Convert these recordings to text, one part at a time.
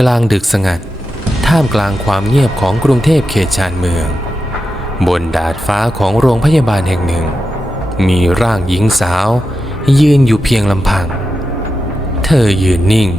กลางดึกสงัด ท่ามกลางความเงียบของกรุงเทพเขตชานเมือง บนดาดฟ้าของโรงพยาบาลแห่งหนึ่ง มีร่างหญิงสาว ยืนอยู่เพียงลำพัง เธอยืนนิ่ง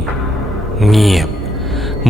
เงียบ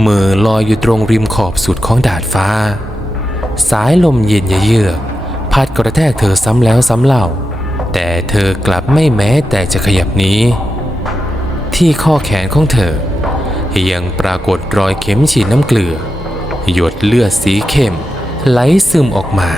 มือลอยอยู่ตรงริมขอบสุดของดาดฟ้า สายลมเย็นเยือกพัดกระแทกเธอซ้ำแล้วซ้ำเล่า แต่เธอกลับไม่แม้แต่จะขยับนี้ ที่ข้อแขนของเธอ ยังปรากฏรอยเข็มฉีดน้ำเกลือ หยดเลือดสีเข้ม ไหลซึมออกมา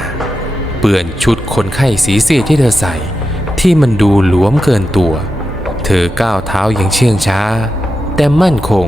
เปื้อนชุดคนไข้สีเสียที่เธอใส่ ที่มันดูหลวมเกินตัว เธอก้าวเท้าอย่างเชื่องช้า แต่มั่นคง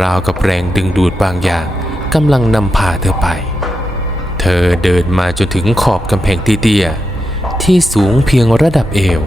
ราวกับแรงดึงดูดบางอย่างกำลังนำพาเธอไป เธอเดินมาจนถึงขอบกำแพงเตี้ยๆที่สูงเพียงระดับเอว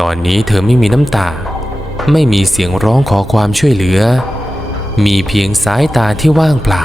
ตอนนี้เธอไม่มีน้ำตา ไม่มีเสียงร้องขอความช่วยเหลือ มีเพียงสายตาที่ว่างเปล่า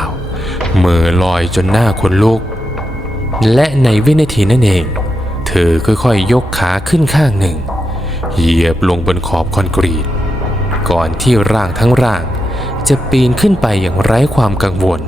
เหม่อลอยจนหน้าขนลุก และในวินาทีนั้นเอง เธอค่อยๆยกขาขึ้นข้างหนึ่ง เหยียบลงบนขอบคอนกรีต ก่อนที่ร่างทั้งร่าง จะปีนขึ้นไปอย่างไร้ความกังวล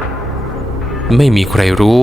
ไม่มีใครรู้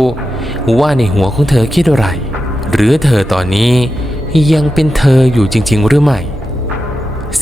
ว่าในหัวของเธอคิดอะไร หรือเธอตอนนี้ยังเป็นเธออยู่จริง ๆ หรือไม่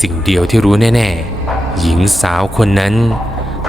สิ่งเดียวที่รู้แน่ ๆ หญิงสาวคนนั้น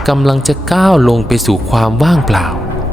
กำลังจะก้าวลงไปสู่ความว่างเปล่า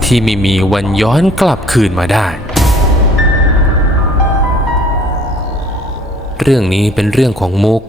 ที่ไม่มีวันย้อนกลับคืนมาได้ เรื่องนี้เป็นเรื่องของมุก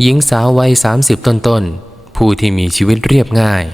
หญิงสาววัย 30 ต้นๆ ผู้ที่มีชีวิตเรียบง่าย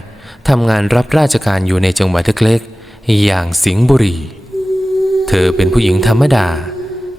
ทำงานรับราชการอยู่ในจังหวัดเล็กๆ อย่างสิงห์บุรี เธอเป็นผู้หญิงธรรมดา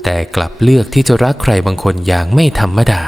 แต่กลับเลือกที่จะรักใครบางคนอย่างไม่ธรรมดา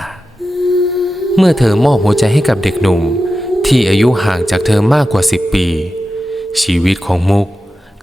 เมื่อเธอมอบหัวใจให้กับเด็กหนุ่ม ที่อายุห่างจากเธอมากกว่า 10 ปี ชีวิตของมุก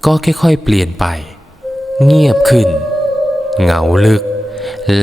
ก็ค่อยๆเปลี่ยนไป เงียบขึ้น เหงาลึก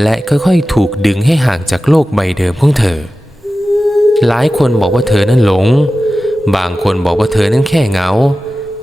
และค่อยๆ ถูกดึงให้ห่างจากโลกใบเดิมของเธอ หลายคนบอกว่าเธอนั้นหลง บางคนบอกว่าเธอนั้นแค่เหงา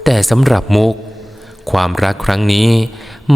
แต่สำหรับมุก ความรักครั้งนี้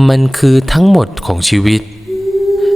มันคือทั้งหมดของชีวิต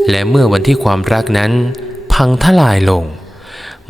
และเมื่อวันที่ความรักนั้นพังทลายลง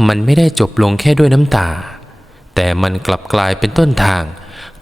มันไม่ได้จบลงแค่ด้วยน้ำตา แต่มันกลับกลายเป็นต้นทาง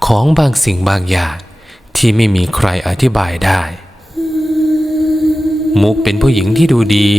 ของบางสิ่งบางอย่าง ที่ไม่มีใครอธิบายได้ มุกเป็นผู้หญิงที่ดูดี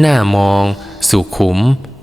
หน่ามอง สุขุม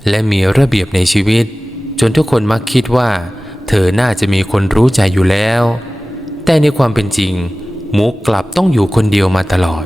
และมีระเบียบในชีวิต จนทุกคนมักคิดว่า เธอน่าจะมีคนรู้ใจอยู่แล้ว แต่ในความเป็นจริง มุกกลับต้องอยู่คนเดียวมาตลอด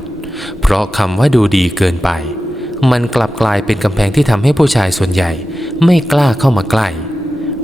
เพราะคำว่าดูดีเกินไป มันกลับกลายเป็นกำแพงที่ทำให้ผู้ชายส่วนใหญ่ไม่กล้าเข้ามาใกล้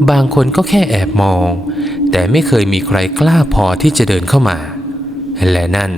บางคนก็แค่แอบมอง แต่ไม่เคยมีใครกล้าพอที่จะเดินเข้ามา และนั่น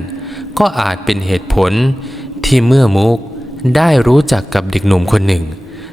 ก็อาจเป็นเหตุผลที่เมื่อมุกได้รู้จักกับเด็กหนุ่มคนหนึ่ง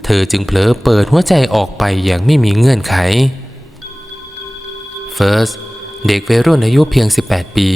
เธอจึงเผลอเปิดหัวใจออกไปอย่างไม่มีเงื่อนไข เฟิร์สเด็กวัยรุ่นอายุเพียง 18 ปี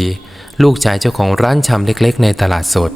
ลูกชายเจ้าของร้านชำเล็กๆ ในตลาดสด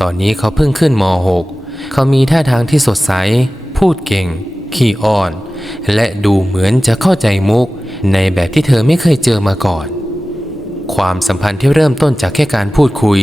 ตอนนี้เขาเพิ่งขึ้นม .6 เขามีท่าทางที่สดใส พูดเก่ง ขี้อ้อน และดูเหมือนจะเข้าใจมุก ในแบบที่เธอไม่เคยเจอมาก่อน ความสัมพันธ์ที่เริ่มต้นจากแค่การพูดคุย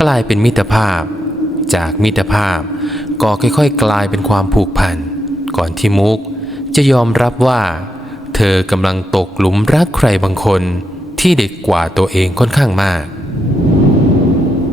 กลายเป็นมิตรภาพ จากมิตรภาพ ก็ค่อยๆ กลายเป็นความผูกพัน ก่อนที่มุก จะยอมรับว่า เธอกำลังตกหลุมรักใครบางคนที่เด็กกว่าตัวเองค่อนข้างมาก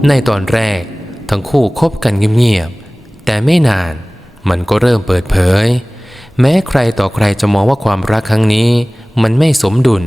ในตอนแรกทั้งคู่คบกันเงียบๆ แต่ไม่นานมันก็เริ่มเปิดเผย แม้ใครต่อใครจะมองว่าความรักครั้งนี้มันไม่สมดุล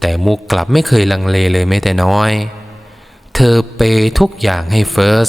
แต่มุกกลับไม่เคยลังเลเลยแม้แต่น้อย เธอเปยทุกอย่างให้เฟิร์ส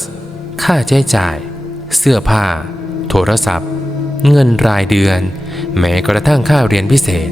ค่าใช้จ่าย เสื้อผ้า โทรศัพท์ เงินรายเดือน แม้กระทั่งค่าเรียนพิเศษ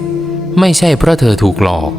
ไม่ใช่เพราะเธอถูกหลอก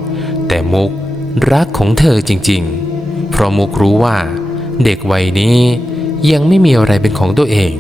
แต่มุกรักของเธอจริงๆ เพราะมุกรู้ว่า เด็กวัยนี้ยังไม่มีอะไรเป็นของตัวเอง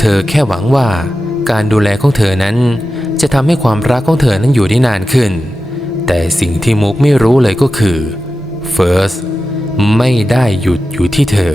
เธอแค่หวังว่าการดูแลของเธอนั้น จะทำให้ความรักของเธอนั้นอยู่ได้นานขึ้น แต่สิ่งที่มุกไม่รู้เลยก็คือ First ไม่ได้หยุดอยู่ที่เธอ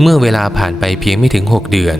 เมื่อเวลาผ่านไปเพียงไม่ถึง 6 เดือน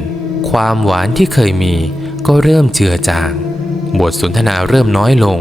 ความหวานที่เคยมีก็เริ่มเจือจาง บทสนทนาเริ่มน้อยลง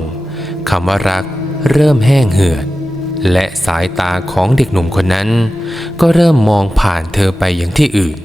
คำว่ารักเริ่มแห้งเหือด และสายตาของเด็กหนุ่มคนนั้น ก็เริ่มมองผ่านเธอไปอย่างที่อื่น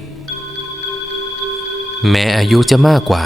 แม้อายุจะมากกว่า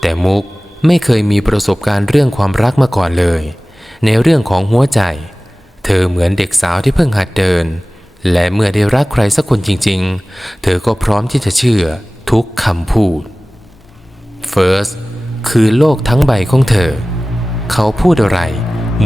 แต่มุกไม่เคยมีประสบการณ์เรื่องความรักมาก่อนเลย ในเรื่องของหัวใจ เธอเหมือนเด็กสาวที่เพิ่งหัดเดิน และเมื่อได้รักใครสักคนจริงๆ เธอก็พร้อมที่จะเชื่อทุกคำพูด First คือโลกทั้งใบของเธอ เขาพูดอะไร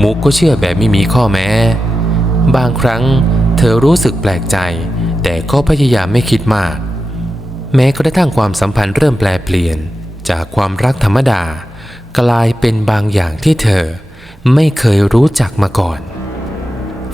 มุกก็เชื่อแบบไม่มีข้อแม้ บางครั้ง เธอรู้สึกแปลกใจ แต่ก็พยายามไม่คิดมาก แม้กระทั่งความสัมพันธ์เริ่มแปลเปลี่ยน จากความรักธรรมดา กลายเป็นบางอย่างที่เธอไม่เคยรู้จักมาก่อน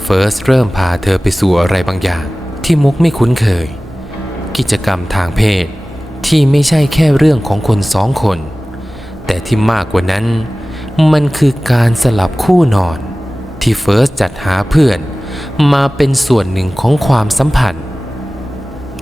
เฟิร์สเริ่มพาเธอไปสู่อะไรบางอย่างที่มุกไม่คุ้นเคย กิจกรรมทางเพศที่ไม่ใช่แค่เรื่องของคนสองคน แต่ที่มากกว่านั้น มันคือการสลับคู่นอน ที่เฟิร์สจัดหาเพื่อน มาเป็นส่วนหนึ่งของความสัมพันธ์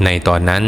ในตอนนั้น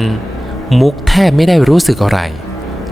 มุกแทบไม่ได้รู้สึกอะไร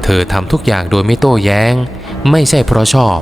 เธอทำทุกอย่างโดยไม่โต้แย้ง ไม่ใช่เพราะชอบ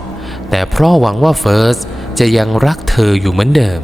แต่เพราะหวังว่าเฟิร์สจะยังรักเธออยู่เหมือนเดิม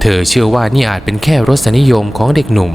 เธอเชื่อว่านี่อาจเป็นแค่รสนิยมของเด็กหนุ่ม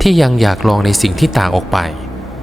ที่ยังอยากลองในสิ่งที่ต่างออกไป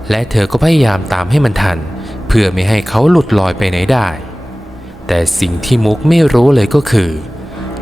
และเธอก็พยายามตามให้มันทัน เพื่อไม่ให้เขาหลุดลอยไปไหนได้ แต่สิ่งที่มุกไม่รู้เลยก็คือ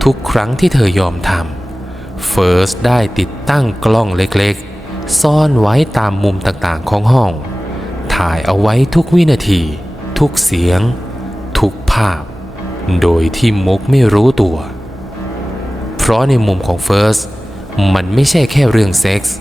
ทุกครั้งที่เธอยอมทำเฟิร์สได้ติดตั้งกล้องเล็กๆ ซ่อนไว้ตามมุมต่างๆของห้อง ถ่ายเอาไว้ทุกวินาที ทุกเสียง ทุกภาพ โดยที่มุกไม่รู้ตัว เพราะในมุมของเฟิร์สมันไม่ใช่แค่เรื่องเซ็กส์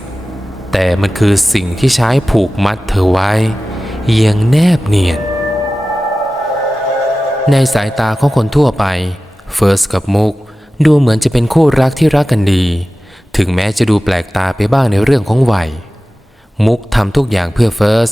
แต่มันคือสิ่งที่ใช้ผูกมัดเธอไว้อย่างแนบเนียน ในสายตาของคนทั่วไป เฟิร์สกับมุกดูเหมือนจะเป็นคู่รักที่รักกันดี ถึงแม้จะดูแปลกตาไปบ้างในเรื่องของวัย มุกทำทุกอย่างเพื่อเฟิร์ส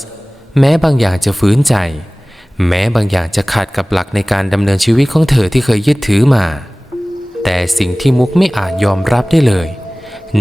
แม้บางอย่างจะฝืนใจ แม้บางอย่างจะขัดกับหลักในการดำเนินชีวิตของเธอที่เคยยึดถือมา แต่สิ่งที่มุกไม่อาจยอมรับได้เลย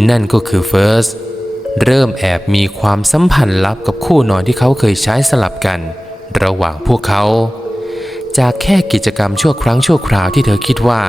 นั่นก็คือเฟิร์ส เริ่มแอบมีความสัมพันธ์ลับกับคู่นอนที่เขาเคยใช้สลับกัน ระหว่างพวกเขา จากแค่กิจกรรมชั่วครั้งชั่วคราวที่เธอคิดว่า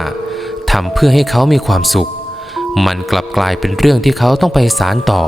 ทำเพื่อให้เขามีความสุข มันกลับกลายเป็นเรื่องที่เขาต้องไปสารต่อ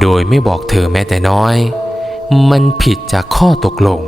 โดยไม่บอกเธอแม้แต่น้อย มันผิดจากข้อตกลง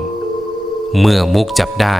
เมื่อมุกจับได้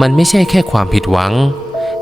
มันไม่ใช่แค่ความผิดหวัง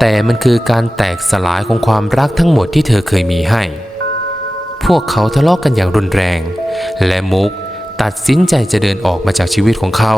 แต่มันคือการแตกสลายของความรักทั้งหมดที่เธอเคยมีให้ พวกเขาทะเลาะกกันอย่างรุนแรง และมุกตัดสินใจจะเดินออกมาจากชีวิตของเขา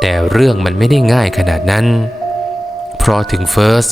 แต่เรื่องมันไม่ได้ง่ายขนาดนั้น เพราะถึงเฟิร์ส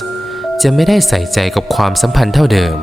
จะไม่ได้ใส่ใจกับความสัมพันธ์เท่าเดิม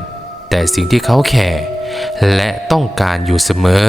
แต่สิ่งที่เขาแคร์และต้องการอยู่เสมอ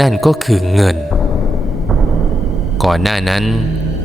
นั่นก็คือเงิน ก่อนหน้านั้น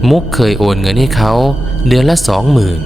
มุกเคยโอนเงินให้เขาเดือนละสองหมื่น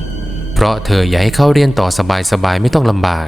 เพราะเธออยากให้เขาเรียนต่อสบายๆไม่ต้องลำบาก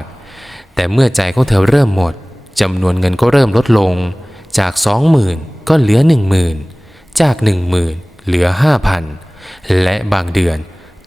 แต่เมื่อใจของเธอเริ่มหมดจำนวนเงินก็เริ่มลดลง จากสองหมื่นก็เหลือหนึ่งหมื่นจากหนึ่งหมื่นเหลือห้าพันและบางเดือน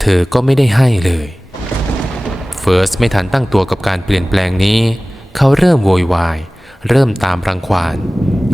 เธอก็ไม่ได้ให้เลย เฟิร์สไม่ทันตั้งตัวกับการเปลี่ยนแปลงนี้ เขาเริ่มโวยวาย เริ่มตามรังควาน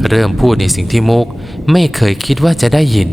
เริ่มพูดในสิ่งที่มุกไม่เคยคิดว่าจะได้ยิน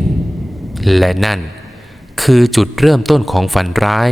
และนั่น คือจุดเริ่มต้นของฝันร้าย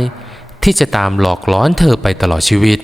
ที่จะตามหลอกล้อนเธอไปตลอดชีวิต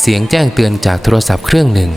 เสียงแจ้งเตือนจากโทรศัพท์เครื่องหนึ่ง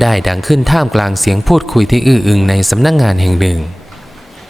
ได้ดังขึ้นท่ามกลางเสียงพูดคุยที่อื้ออึงในสำนักงงานแห่งหนึ่ง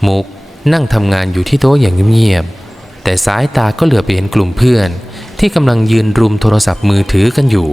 มุกนั่งทำงานอยู่ที่โต๊ะอย่างเงียบๆ แต่สายตาก็เหลือไปเห็นกลุ่มเพื่อน ที่กำลังยืนรุมโทรศัพท์มือถือกันอยู่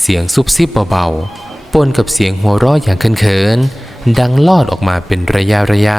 เสียงซุบซิบเบาๆปนกับเสียงหัวเราะอย่างเขินๆดังลอดออกมาเป็นระยะระยะ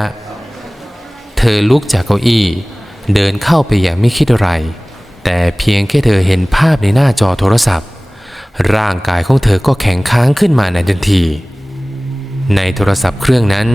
เธอลุกจากเก้าอี้ เดินเข้าไปอย่างไม่คิดอะไร แต่เพียงแค่เธอเห็นภาพในหน้าจอโทรศัพท์ ร่างกายของเธอก็แข็งค้างขึ้นมาในทันที ในโทรศัพท์เครื่องนั้น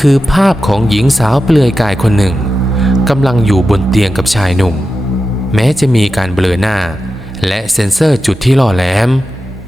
คือภาพของหญิงสาวเปลือยกายคนหนึ่ง กำลังอยู่บนเตียงกับชายหนุ่ม แม้จะมีการเบลอหน้า และเซ็นเซอร์จุดที่หล่อแหลม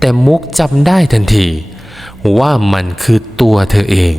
แต่มุกจำได้ทันที ว่ามันคือตัวเธอเอง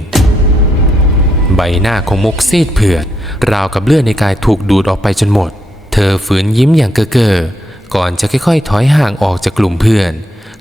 ใบหน้าของมุกซีดเผือด ราวกับเลือดในกายถูกดูดออกไปจนหมด เธอฝืนยิ้มอย่างเก้อเก้อก่อนจะค่อยๆ ถอยห่างออกจากกลุ่มเพื่อน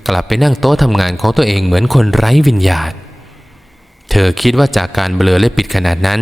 กลับไปนั่งโต๊ะทำงานของตัวเองเหมือนคนไร้วิญญาณ เธอคิดว่าจากการเบลอและปิดขนาดนั้น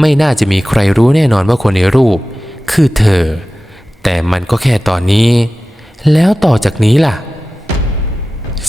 ไม่น่าจะมีใครรู้แน่นอนว่าคนในรูป คือเธอ แต่มันก็แค่ตอนนี้ แล้วต่อจากนี้ล่ะ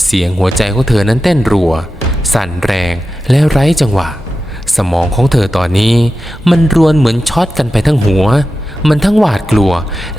เสียงหัวใจของเธอนั้นเต้นรัว สั่นแรงและไร้จังหวะ สมองของเธอตอนนี้ มันรวนเหมือนช็อตกันไปทั้งหัว มันทั้งหวาดกลัว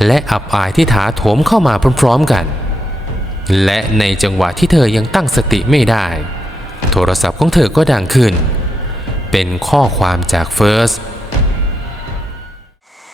และอับอายที่ถาโถมเข้ามาพร้อมๆกัน และในจังหวะที่เธอยังตั้งสติไม่ได้ โทรศัพท์ของเธอก็ดังขึ้น เป็นข้อความจากเฟิร์ส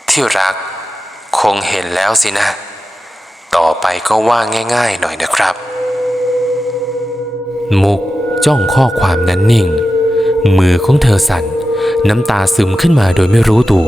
ที่รักคงเห็นแล้วสินะ ต่อไปก็ว่าง่ายๆหน่อยนะครับ มุกจ้องข้อความนั้นนิ่ง มือของเธอสั่น น้ำตาซึมขึ้นมาโดยไม่รู้ตัว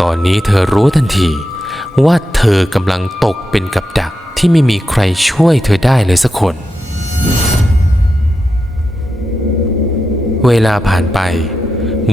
ตอนนี้เธอรู้ทันที ว่าเธอกำลังตกเป็นกับดักที่ไม่มีใครช่วยเธอได้เลยสักคน เวลาผ่านไป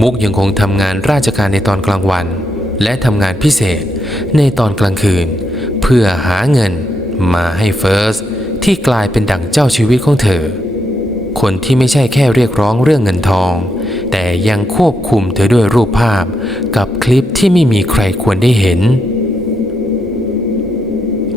มุกยังคงทำงานราชการในตอนกลางวัน และทำงานพิเศษในตอนกลางคืน เพื่อหาเงินมาให้เฟิร์สที่กลายเป็นดั่งเจ้าชีวิตของเธอ คนที่ไม่ใช่แค่เรียกร้องเรื่องเงินทอง แต่ยังควบคุมเธอด้วยรูปภาพ กับคลิปที่ไม่มีใครควรได้เห็น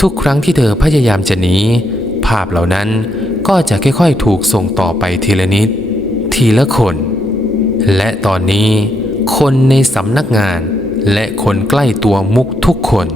ทุกครั้งที่เธอพยายามจะหนีภาพเหล่านั้นก็จะค่อยๆ ถูกส่งต่อไปทีละนิด ทีละคน และตอนนี้คนในสำนักงานและคนใกล้ตัวมุกทุกคน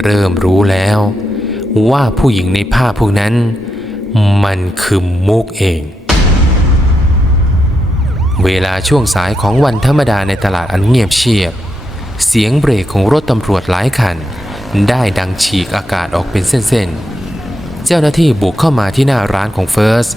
เริ่มรู้แล้ว ว่าผู้หญิงในภาพพวกนั้น มันคือมุกเอง เวลาช่วงสายของวันธรรมดาในตลาดอันเงียบเชียบ เสียงเบรกของรถตำรวจหลายคัน ได้ดังฉีกอากาศออกเป็นเส้นๆ เจ้าหน้าที่บุกเข้ามาที่หน้าร้านของเฟิร์ส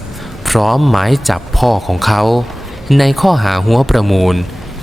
ร้อมหมายจับพ่อของเขา ในข้อหาหัวประมูล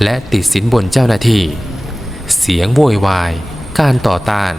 และติดสินบนเจ้าหน้าที่ เสียงโวยวาย การต่อต้าน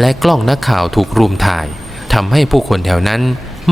และกล้องนักข่าวถูกรุมถ่ายทำให้ผู้คนแถวนั้น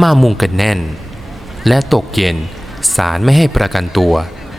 มามุงกันแน่น และตกเย็นศาลไม่ให้ประกันตัว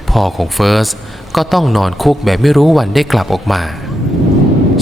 พ่อของเฟิร์สก็ต้องนอนคุกแบบไม่รู้วันได้กลับออกมา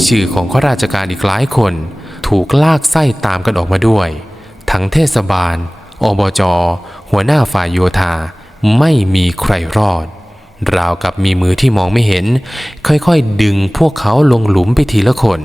ชื่อของข้าราชการอีกหลายคนถูกลากไส้ตามกันออกมาด้วย ทั้งเทศบาล อบจ หัวหน้าฝ่ายโยธาไม่มีใครรอด ราวกับมีมือที่มองไม่เห็น ค่อยๆ ดึงพวกเขาลงหลุมไปทีละคน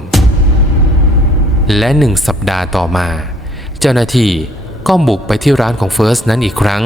และหนึ่งสัปดาห์ต่อมา เจ้าหน้าที่ก็บุกไปที่ร้านของเฟิร์สนั้นอีกครั้ง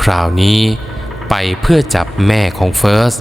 คราวนี้ไปเพื่อจับแม่ของเฟิร์ส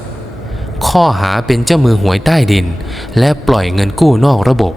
ข้อหาเป็นเจ้ามือหวยใต้ดิน และปล่อยเงินกู้นอกระบบ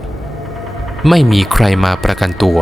ไม่มีใครมาประกันตัว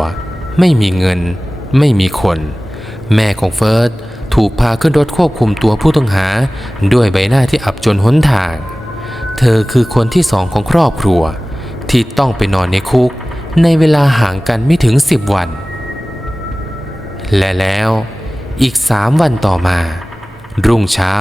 ไม่มีเงิน ไม่มีคน แม่ของเฟิร์สถูกพาขึ้นรถควบคุมตัวผู้ต้องหา ด้วยใบหน้าที่อับจนหนทาง เธอคือคนที่สองของครอบครัว ที่ต้องไปนอนในคุก ในเวลาห่างกันไม่ถึงสิบวัน และแล้วอีกสามวันต่อมา รุ่งเช้า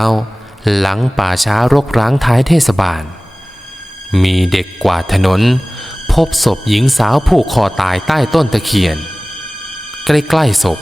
หลังป่าช้ารกร้างท้ายเทศบาล มีเด็กกวาดถนน พบศพหญิงสาวผูกคอตายใต้ต้นตะเคียน ใกล้ๆศพ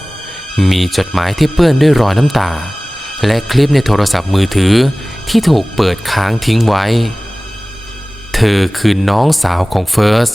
มีจดหมายที่เปื้อนด้วยรอยน้ำตา และคลิปในโทรศัพท์มือถือที่ถูกเปิดค้างทิ้งไว้ เธอคือน้องสาวของเฟิร์ส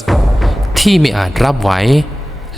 ที่ไม่อาจรับไว้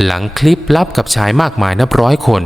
หลังคลิปลับกับชายมากมายนับร้อยคน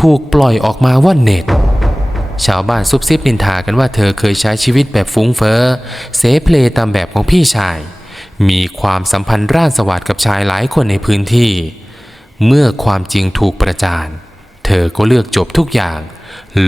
ถูกปล่อยออกมาว่าเน็ต ชาวบ้านซุบซิบนินทากันว่าเธอเคยใช้ชีวิตแบบฟุ้งเฟ้อเสเพลตามแบบของพี่ชาย มีความสัมพันธ์ร่านสวัสดกับชายหลายคนในพื้นที่ เมื่อความจริงถูกประจาน เธอก็เลือกจบทุกอย่าง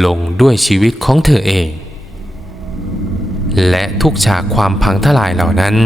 ลงด้วยชีวิตของเธอเอง และทุกฉากความพังทลายเหล่านั้น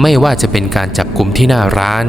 ไม่ว่าจะเป็นการจับกลุ่มที่หน้าร้าน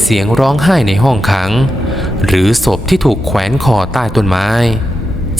เสียงร้องไห้ในห้องขัง หรือศพที่ถูกแขวนคอใต้ต้นไม้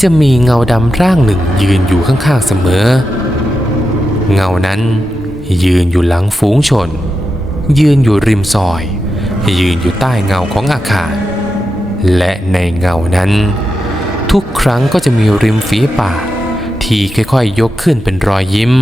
จะมีเงาดำร่างหนึ่งยืนอยู่ข้างๆเสมอ เงานั้นยืนอยู่หลังฝูงชน ยืนอยู่ริมซอย ยืนอยู่ใต้เงาของอาคาร และในเงานั้น ทุกครั้งก็จะมีริมฝีปากที่ค่อยๆยกขึ้นเป็นรอยยิ้ม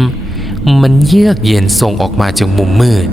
มันเยือกเย็นส่งออกมาจากมุมมืด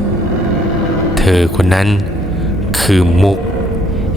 เธอคนนั้นคือมุก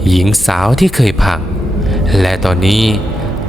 หญิงสาวที่เคยพัง และตอนนี้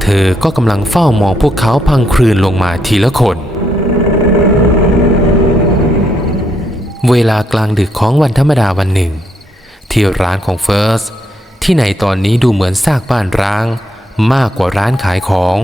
เธอก็กำลังเฝ้ามองพวกเขาพังคลืนลงมาทีละคน เวลากลางดึกของวันธรรมดาวันหนึ่ง ที่ร้านของเฟิร์ส ที่ในตอนนี้ดูเหมือนซากบ้านร้าง มากกว่าร้านขายของ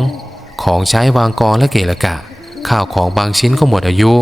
ของใช้วางกองและเกละกะ ข้าวของบางชิ้นก็หมดอายุ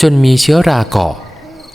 จนมีเชื้อราเกาะ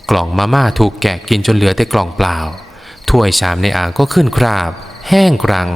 กล่องมาม่าถูกแกะกินจนเหลือแต่กล่องเปล่า ถ้วยชามในอ่างก็ขึ้นคราบ แห้งกรัง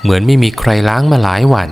เหมือนไม่มีใครล้างมาหลายวัน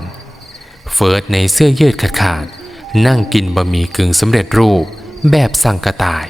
เฟิร์สในเสื้อยืดขาดขาดๆนั่งกินบะหมี่กึ่งสำเร็จรูป แบบสั่งกระต่าย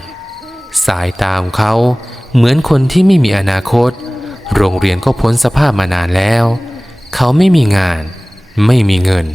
สายตาของเขาเหมือนคนที่ไม่มีอนาคต โรงเรียนก็พ้นสภาพมานานแล้ว เขาไม่มีงาน ไม่มีเงิน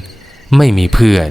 ไม่มีเพื่อน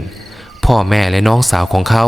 พ่อแม่และน้องสาวของเขา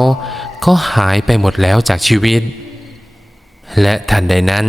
ก็หายไปหมดแล้วจากชีวิต และทันใดนั้น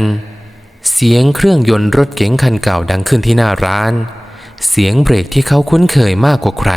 เสียงเครื่องยนต์รถเก๋งคันเก่าดังขึ้นที่หน้าร้าน เสียงเบรกที่เขาคุ้นเคยมากกว่าใคร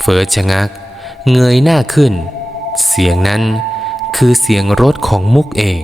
เฟิร์สชะงัก เงยหน้าขึ้น เสียงนั้นคือเสียงรถของมุกเอง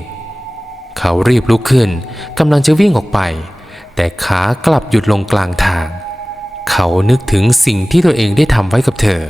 เขารีบลุกขึ้นกำลังจะวิ่งออกไป แต่ขากลับหยุดลงกลางทาง เขานึกถึงสิ่งที่ตัวเองได้ทำไว้กับเธอ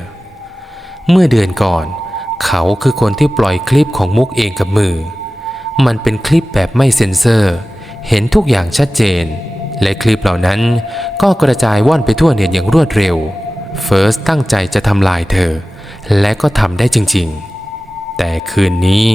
เมื่อเดือนก่อน เขาคือคนที่ปล่อยคลิปของมุกเองกับมือ มันเป็นคลิปแบบไม่เซ็นเซอร์ เห็นทุกอย่างชัดเจน และคลิปเหล่านั้นก็กระจายว่อนไปทั่วเน็ตอย่างรวดเร็ว เฟิร์สตั้งใจจะทำลายเธอ และก็ทำได้จริงๆ แต่คืนนี้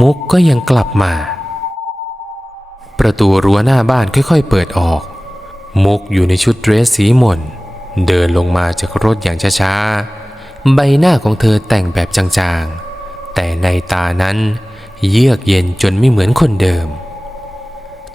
มุกก็ยังกลับมา ประตูรั้วหน้าบ้านค่อยๆเปิดออก มุกอยู่ในชุดเดรสสีหม่น เดินลงมาจากรถอย่างช้าๆ ใบหน้าของเธอแต่งแบบจางๆ แต่ในตานั้นเยือกเย็นจนไม่เหมือนคนเดิม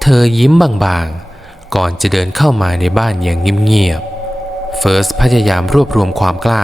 เธอยิ้มบางๆ ก่อนจะเดินเข้ามาในบ้านอย่างเงียบๆ เฟิร์สพยายามรวบรวมความกล้า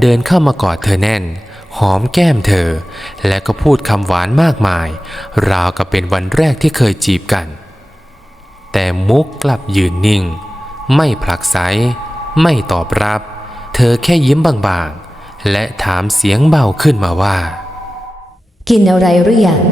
เดินเข้ามากอดเธอแน่น หอมแก้มเธอ และก็พูดคำหวานมากมาย ราวกับเป็นวันแรกที่เคยจีบกัน แต่มุกกลับยืนนิ่ง ไม่ผลักไสไม่ตอบรับ เธอแค่ยิ้มบางๆ และถามเสียงเบาขึ้นมาว่า กินอะไรหรือยัง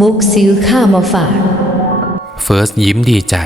มุกซื้อข้าวมาฝาก เฟิร์สยิ้มดีใจ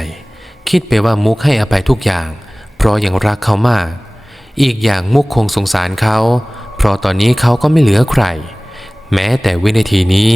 คิดไปว่ามุกให้อภัยทุกอย่าง เพราะยังรักเขามาก อีกอย่างมุกคงสงสารเขา เพราะตอนนี้เขาก็ไม่เหลือใคร แม้แต่วินาทีนี้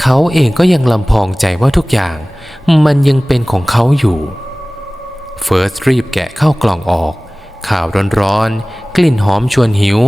เขาเองก็ยังลำพองใจว่าทุกอย่าง มันยังเป็นของเขาอยู่ เฟิร์สรีบแกะเข้ากล่องออก ข่าวร้อนๆ กลิ่นหอมชวนหิว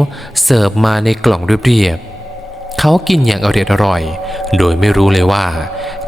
เสิร์ฟมาในกล่องเรียบๆเขากินอย่างอร่อยอร่อย โดยไม่รู้เลยว่า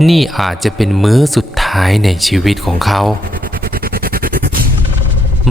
นี่อาจจะเป็นมื้อสุดท้ายในชีวิตของเขา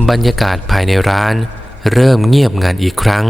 บรรยากาศภายในร้านเริ่มเงียบงันอีกครั้ง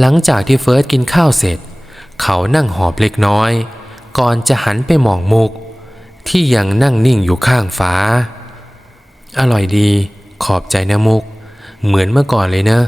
หลังจากที่เฟิร์สกินข้าวเสร็จ เขานั่งหอบเล็กน้อย ก่อนจะหันไปมองมุก ที่ยังนั่งนิ่งอยู่ข้างฟ้า อร่อยดี ขอบใจนะมุก เหมือนเมื่อก่อนเลยนะ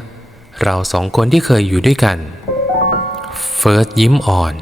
เราสองคนที่เคยอยู่ด้วยกัน เฟิร์สยิ้มอ่อน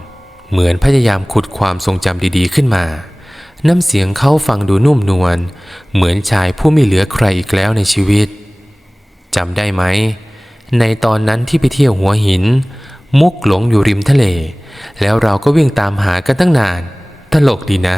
เหมือนพยายามขุดความทรงจำดีๆขึ้นมา น้ำเสียงเขาฟังดูนุ่มนวลเหมือนชายผู้ไม่เหลือใครอีกแล้วในชีวิตจำได้ไหม ในตอนนั้นที่ไปเที่ยวหัวหิน มุกหลงอยู่ริมทะเล แล้วเราก็วิ่งตามหากันตั้งนาน ตลกดีนะ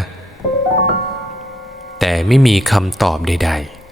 แต่ไม่มีคำตอบใด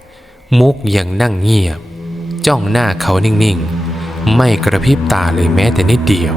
ๆ มุกยังนั่งเงียบ จ้องหน้าเขานิ่งๆ ไม่กระพริบตาเลยแม้แต่นิดเดียว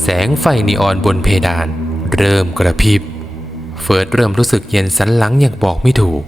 แสงไฟนีออนบนเพดาน เริ่มกระพริบ เฟิร์สเริ่มรู้สึกเย็นสันหลังอย่างบอกไม่ถูก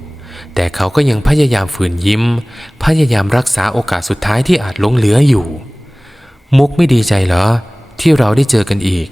แต่เขาก็ยังพยายามฝืนยิ้ม พยายามรักษาโอกาสสุดท้ายที่อาจหลงเหลืออยู่ มุกไม่ดีใจเหรอ ที่เราได้เจอกันอีก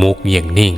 มุกย่างนิ่ง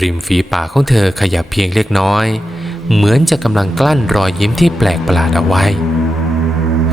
ริมฝีปากของเธอขยับเพียงเล็กน้อย เหมือนจะกำลังกลั้นรอยยิ้มที่แปลกประหลาดเอาไว้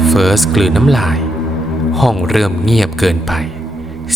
เฟิร์สกลืนน้ำลาย ห้องเริ่มเงียบเกินไป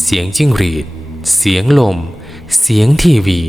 เสียงจิ้งหรีด เสียงลม เสียงทีวี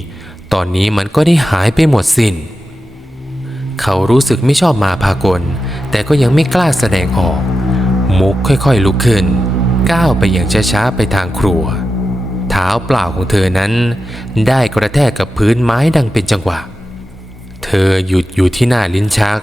ตอนนี้มันก็ได้หายไปหมดสิน้น เขารู้สึกไม่ชอบมาพากล แต่ก็ยังไม่กล้าแสดงออก มุกค่อยๆลุกขึ้น ก้าวไปอย่างช้าๆไปทางครัว เท้าเปล่าของเธอนั้น ได้กระแทกกับพื้นไม้ดังเป็นจังหวะ เธอหยุดอยู่ที่หน้าลิ้นชัก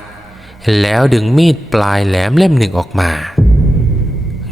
แล้วดึงมีดปลายแหลมเล่มหนึ่งออกมา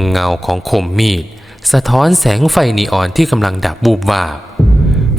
เงาของคมมีด สะท้อนแสงไฟนีออนที่กำลังดับบูบวาบ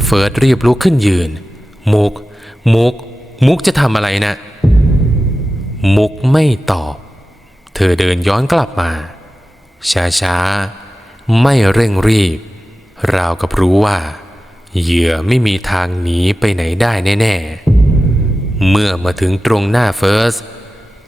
เฟิร์สรีบลุกขึ้นยืน มุก มุกมุกจะทำอะไรนะ มุกไม่ตอบ เธอเดินย้อนกลับมา ช้าๆ ไม่เร่งรีบ ราวกับรู้ว่า เหยื่อไม่มีทางหนีไปไหนได้แน่ ๆ เมื่อมาถึงตรงหน้าเฟิร์ส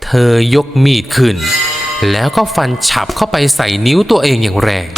เธอยกมีดขึ้น แล้วก็ฟันฉับเข้าไปใส่นิ้วตัวเองอย่างแรง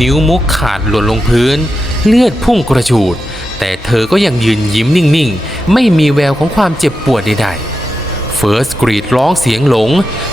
นิ้วมุกขาดหล่นลงพื้น เลือดพุ่งกระฉูด แต่เธอก็ยังยืนยิ้มนิ่ง ๆ ไม่มีแววของความเจ็บปวดใด ๆ ฟิฟิร์สกรีดร้องเสียงหลง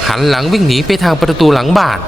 หันหลังวิ่งหนีไปทางประตูหลังบ้าน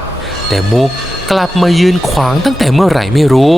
แต่มุกกลับมายืนขวางตั้งแต่เมื่อไหร่ไม่รู้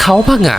เขาพะงะ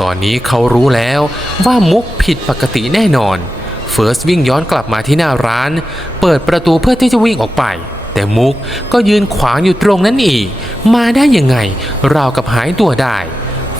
ตอนนี้เขารู้แล้วว่ามุกผิดปกติแน่นอนเฟิร์สวิ่งย้อนกลับมาที่หน้าร้าน เปิดประตูเพื่อที่จะวิ่งออกไป แต่มุกก็ยืนขวางอยู่ตรงนั้นอีก มาได้ยังไงราวกับหายตัวได้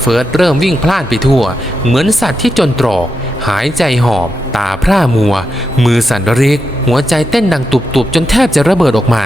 เฟิร์สเริ่มวิ่งพล่านไปทั่ว เหมือนสัตว์ที่จนตรอก หายใจหอบ ตาพร่ามัว มือสั่นระริก หัวใจเต้นดังตุบๆ จนแทบจะระเบิดออกมา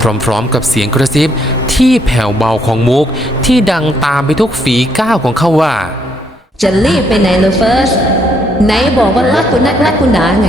พร้อมๆ กับเสียงกระซิบที่แผ่วเบาของมุก ที่ดังตามไปทุกฝีก้าวของเขาว่า จะรีบไปไหนเลยเฟิร์สไหนบอกว่ารักกูนักรักกูหนาไง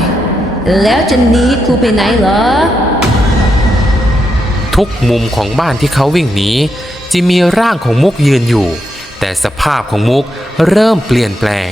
แล้วจะหนีกูไปไหนเหรอ ทุกมุมของบ้านที่เขาวิ่งหนีจะมีร่างของมุกยืนอยู่ แต่สภาพของมุกเริ่มเปลี่ยนแปลง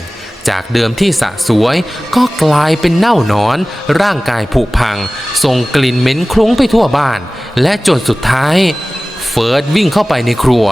จากเดิมที่สะสวย ก็กลายเป็นเน่าหนอน ร่างกายผุพัง ส่งกลิ่นเหม็นคลุ้งไปทั่วบ้าน และจนสุดท้าย เฟิร์สวิ่งเข้าไปในครัว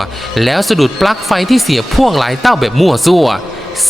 แล้วสะดุดปลั๊กไฟที่เสียบพ่วงหลายเต้าแบบมั่วซั่ว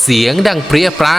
เสียงดังเปรี้ยประ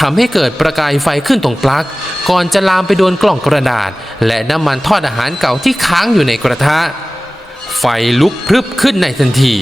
ทำให้เกิดประกายไฟขึ้นตรงปลั๊ก ก่อนจะลามไปโดนกล่องกระดาษ และน้ำมันทอดอาหารเก่าที่ค้างอยู่ในกระทะ ไฟลุกพรึบขึ้นในทันที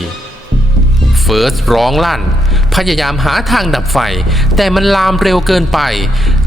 ฟิร์สร้องลั่น พยายามหาทางดับไฟ แต่มันลามเร็วเกินไป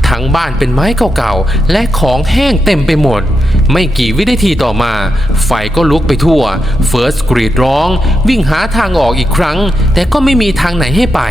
ทั้งบ้านเป็นไม้เก่าๆ และของแห้งเต็มไปหมด ไม่กี่วินาทีต่อมา ไฟก็ลุกไปทั่ว เฟิร์สกรีดร้อง วิ่งหาทางออกอีกครั้ง แต่ก็ไม่มีทางไหนให้ไป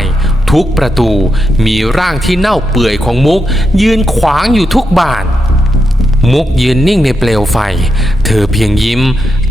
ทุกประตูมีร่างที่เน่าเปื่อยของมุก ยืนขวางอยู่ทุกบาน มุกยืนนิ่งในเปลวไฟ เธอเพียงยิ้ม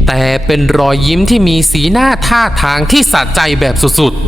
แต่เป็นรอยยิ้มที่มีสีหน้าท่าทางที่สะใจแบบสุดๆ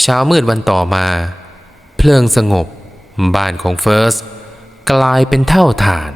เช้ามืดวันต่อมา เพลิงสงบ บ้านของเฟิร์ส กลายเป็นเท่าฐาน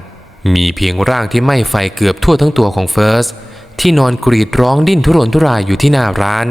มีเพียงร่างที่ไหม้ไฟเกือบทั่วทั้งตัวของเฟิร์ส ที่นอนกรีดร้องดิ้นทุรนทุรายอยู่ที่หน้าร้าน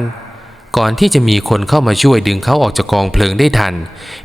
ก่อนที่จะมีคนเข้ามาช่วยดึงเขาออกจากกองเพลิงได้ทัน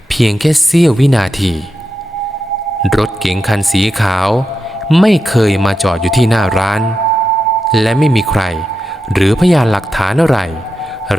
เพียงแค่เสี้ยววินาที รถเก๋งคันสีขาว ไม่เคยมาจอดอยู่ที่หน้าร้าน และไม่มีใคร หรือพยานหลักฐานอะไร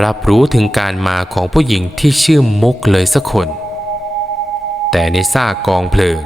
รับรู้ถึงการมาของผู้หญิงที่ชื่อมุกเลยสักคน แต่ในซากกองเพลิง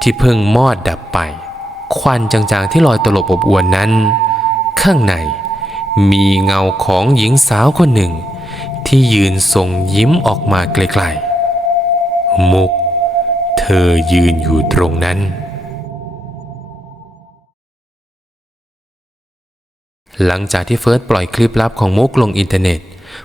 ที่เพิ่งมอดดับไป ควันจางๆที่ลอยตลบอบอวนนั้น ข้างในมีเงาของหญิงสาวคนหนึ่ง ที่ยืนทรงยิ้มออกมาไกลๆ มุก เธอยืนอยู่ตรงนั้น หลังจากที่เฟิร์สปล่อยคลิปลับของมุกลงอินเทอร์เน็ต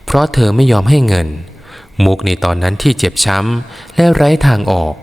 เพราะเธอไม่ยอมให้เงิน มุกในตอนนั้นที่เจ็บช้ำและไร้ทางออก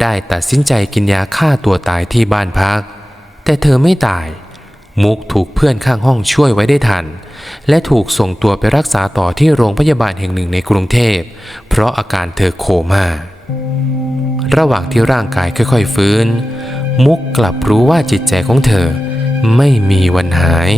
ได้ตัดสินใจกินยาฆ่าตัวตายที่บ้านพัก แต่เธอไม่ตาย มุกถูกเพื่อนข้างห้องช่วยไว้ได้ทัน และถูกส่งตัวไปรักษาต่อที่โรงพยาบาลแห่งหนึ่งในกรุงเทพ เพราะอาการเธอโคม่า ระหว่างที่ร่างกายค่อยๆฟื้น มุกกลับรู้ว่าจิตใจของเธอ ไม่มีวันหาย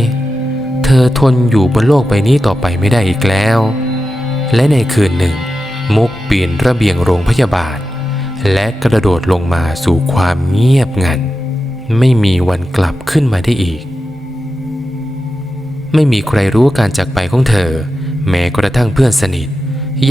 เธอทนอยู่บนโลกใบนี้ต่อไปไม่ได้อีกแล้ว และในคืนหนึ่ง มุกปีนระเบียงโรงพยาบาล และกระโดดลงมาสู่ความเงียบงัน ไม่มีวันกลับขึ้นมาได้อีก ไม่มีใครรู้การจากไปของเธอ แม้กระทั่งเพื่อนสนิท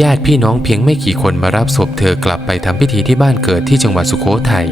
ญาติพี่น้องเพียงไม่กี่คนมารับศพเธอกลับไปทำพิธีที่บ้านเกิดที่จังหวัดสุโขทัย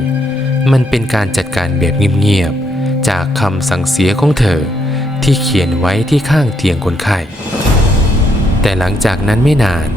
มันเป็นการจัดการแบบเงียบๆจากคำสั่งเสียของเธอ ที่เขียนไว้ที่ข้างเตียงคนไข้แต่หลังจากนั้นไม่นาน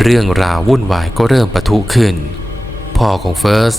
เรื่องราววุ่นวายก็เริ่มปะทุขึ้น พ่อของเฟิร์ส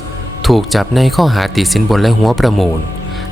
ถูกจับในข้อหาติดสินบนและหัวประมูล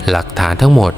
หลักฐานทั้งหมด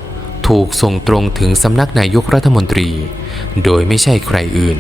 ถูกส่งตรงถึงสำนักนายกรัฐมนตรี โดยไม่ใช่ใครอื่น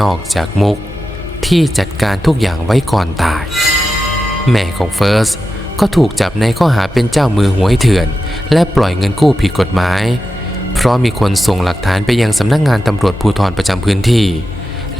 นอกจากมุก ที่จัดการทุกอย่างไว้ก่อนตาย แม่ของเฟิร์สก็ถูกจับในข้อหาเป็นเจ้ามือหวยเถื่อน และปล่อยเงินกู้ผิดกฎหมาย เพราะมีคนส่งหลักฐานไปยังสำนักงานตำรวจภูธรประจำพื้นที่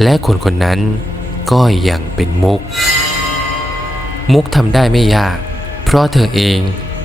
และคนคนนั้นก็ยังเป็นมุก มุกทำได้ไม่ยาก เพราะเธอเอง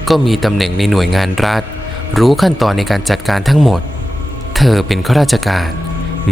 ก็มีตำแหน่งในหน่วยงานรัฐ รู้ขั้นตอนในการจัดการทั้งหมด เธอเป็นข้าราชการ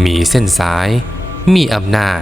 มีเส้นสาย มีอำนาจ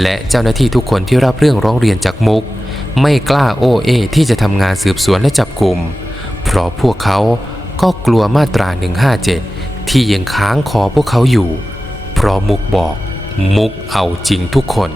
และเจ้าหน้าที่ทุกคนที่รับเรื่องร้องเรียนจากมุก ไม่กล้าโอเอที่จะทำงานสืบสวนและจับกลุ่ม เพราะพวกเขาก็กลัวมาตรา 157 ที่ยังค้างคอพวกเขาอยู่ เพราะมุกบอก มุกเอาจริงทุกคน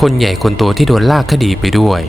คนใหญ่คนโตที่โดนลากคดีไปด้วย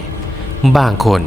บางคน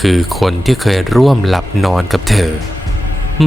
คือคนที่เคยร่วมหลับนอนกับเธอ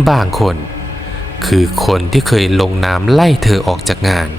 บางคน คือคนที่เคยลงนามไล่เธอออกจากงาน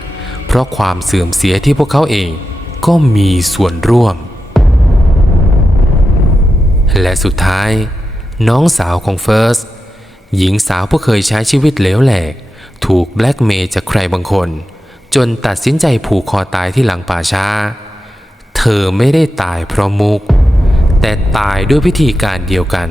เพราะความเสื่อมเสียที่พวกเขาเองก็มีส่วนร่วม และสุดท้าย น้องสาวของเฟิร์สหญิงสาวผู้เคยใช้ชีวิตเหลวแหลก ถูกแบล็กเมย์จากใครบางคน จนตัดสินใจผูกคอตายที่หลังป่าช้า เธอไม่ได้ตายเพราะมุก แต่ตายด้วยวิธีการเดียวกัน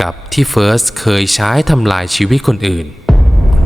กับที่เฟิร์สเคยใช้ทำลายชีวิตคนอื่น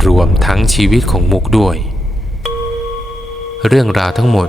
รวมทั้งชีวิตของมุกด้วย เรื่องราวทั้งหมด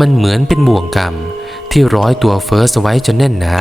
มันเหมือนเป็นบ่วงกรรมที่ร้อยตัวเฟิร์สไว้จนแน่นหนา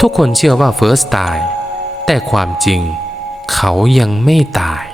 ทุกคนเชื่อว่าเฟิร์สตาย แต่ความจริง เขายังไม่ตาย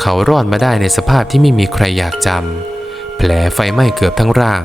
เขารอดมาได้ในสภาพที่ไม่มีใครอยากจำแผลไฟไหม้เกือบทั้งร่าง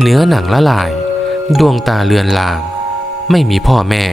เนื้อหนังละลาย ดวงตาเลือนลาง ไม่มีพ่อแม่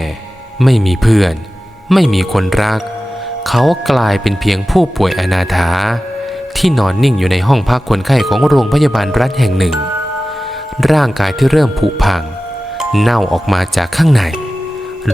ไม่มีเพื่อน ไม่มีคนรัก เขากลายเป็นเพียงผู้ป่วยอนาถา ที่นอนนิ่งอยู่ในห้องพักคนไข้ของโรงพยาบาลรัฐแห่งหนึ่ง ร่างกายที่เริ่มผุพัง เน่าออกมาจากข้างใน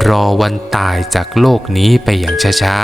รอวันตายจากโลกนี้ไปอย่างช้า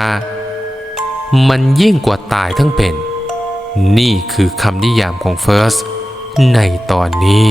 ๆ มันยิ่งกว่าตายทั้งเป็น นี่คือคำนิยามของเฟิร์สในตอนนี้